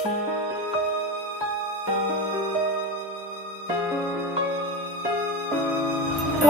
วั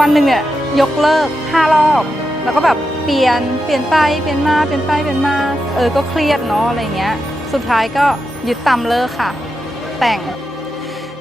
นหนึ่งเนี่ยยกเลิกห้ารอบ แล้วก็แบบเปลี่ยนเปลี่ยนไปเปลี่ยนมาเปลี่ยนไปเปลี่ยนมาเออก็เครียดเนาะอะไรเงี้ย สุดท้ายก็ยึดตามเลิกค่ะ แต่ง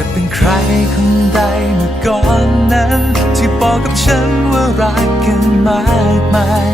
จะเป็นใครคนใดเมื่อก่อนนั้น ที่บอกกับฉันว่ารักกันมากมาย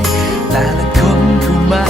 แต่ละคนเข้ามา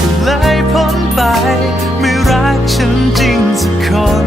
ก็เลยพ้นไป ไม่รักฉันจริงสักคน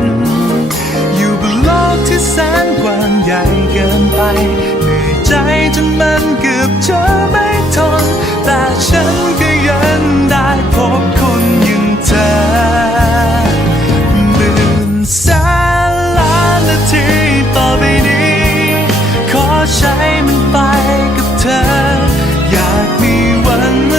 อยู่บนโลกที่แสนกว้างใหญ่เกินไปเหนื่อยใจจนมันเกือบจะไม่ทน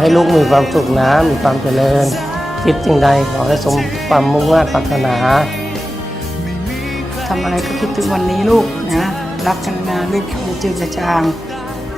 ให้ลูกมีความสุขนะ มีความเจริญ คิดสิ่งใดขอให้สมความมุ่งมั่นปรารถนาทำอะไรก็คิดถึงวันนี้ลูกนะรักกันนานลูกอย่าจืดอย่าจาง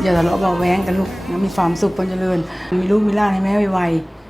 อย่าทะเลาะเบาะแว้งกันลูกนะมีความสุขความเจริญ มีลูกมีล่านให้แม่ไวๆ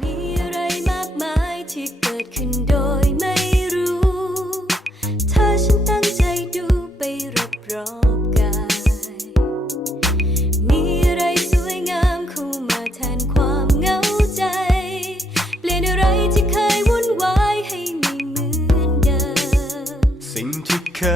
เค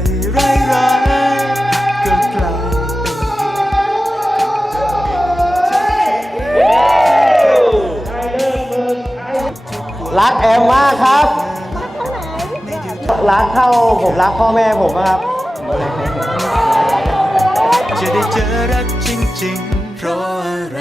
ยร้ายร้ายๆก็กลายเป็นรักแอมมากครับ รักเท่าผมรักพ่อแม่ผมนะครับ จะได้เจอรักจริงๆ เพราะอะไร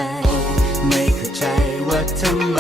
ไม่เข้าใจว่าทำไม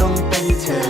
ต้องเป็นเธอ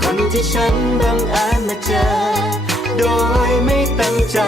คนที่ฉันบังอาจมาเจอ โดยไม่ตั้งใจ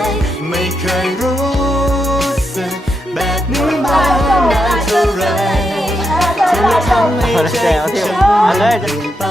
ไม่เคยรู้สึกแบบนี้มานานเท่าไหรเธอทำให้ใจของฉันเปลี่ยนไป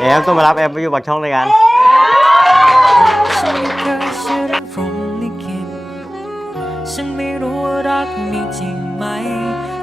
แอมต้องมารับแอมไปอยู่ปากช่องด้วยกัน จริงไหม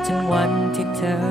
จนวันที่เธอ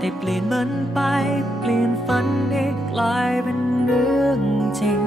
ได้เปลี่ยนมันไป เปลี่ยนฝันให้กลายเป็นเรื่องจริง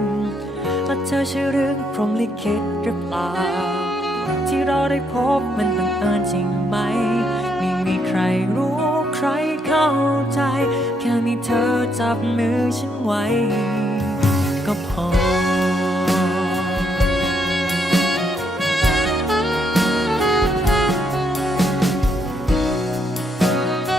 แล้วเธอเชื่อเรื่องพรหมลิขิตหรือเปล่า ที่เราได้พบมันบังเอิญจริงไหมไม่มีใครรู้ใครเข้าใจ แค่มีเธอจับมือฉันไว้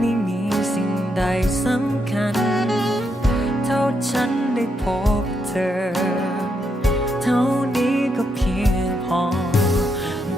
ไม่มีสิ่งใดสำคัญ เท่าฉันได้พบเธอ เท่านี้ก็เพียงพอ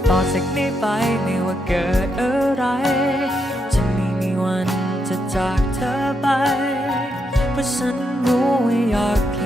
ต่อจากนี้ไปไม่ว่าเกิดอะไร จะไม่มีวันจะจากเธอไป เพราะฉันรู้ว่ายาก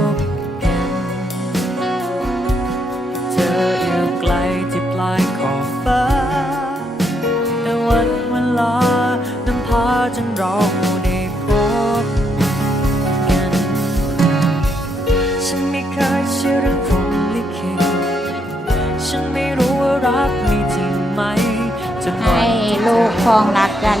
จนวันให้ลูกครองรักกัน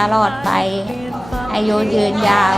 ตลอดไป อายุยืนยาว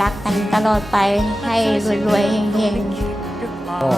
รักกันตลอดไปให้รวยๆเฮงๆก็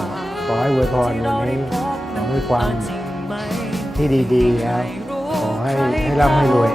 ขอให้อวยพรวันนี้ขอให้ความที่ดีๆครับขอให้ให้ร่ำให้รวย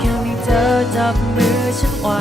แค่มีเธอจับมือฉันไว้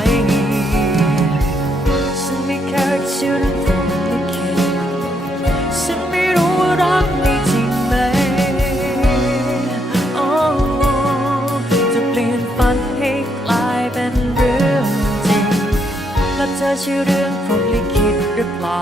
แล้วเธอเชื่อเรื่องพรหมลิขิตหรือเปล่า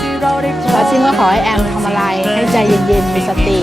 ที่เราได้พบแล้วซิมก็ขอให้แอมทำอะไรให้ใจเย็นๆมีสติ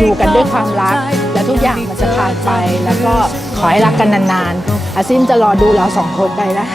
อยู่กันด้วยความรัก และทุกอย่างมันจะผ่านไป แล้วก็ขอให้รักกันนานๆอาซิมจะรอดูเราสองคนไปนะ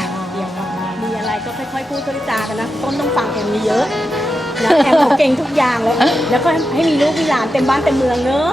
มีอะไรก็ค่อยๆพูดค่อยๆจากันนะต้นต้องฟังแอมเยอะๆนะแอมเขาเก่งทุกอย่างเลยแล้วก็ให้มีลูกมีหลานเต็มบ้านเต็มเมืองเนอะ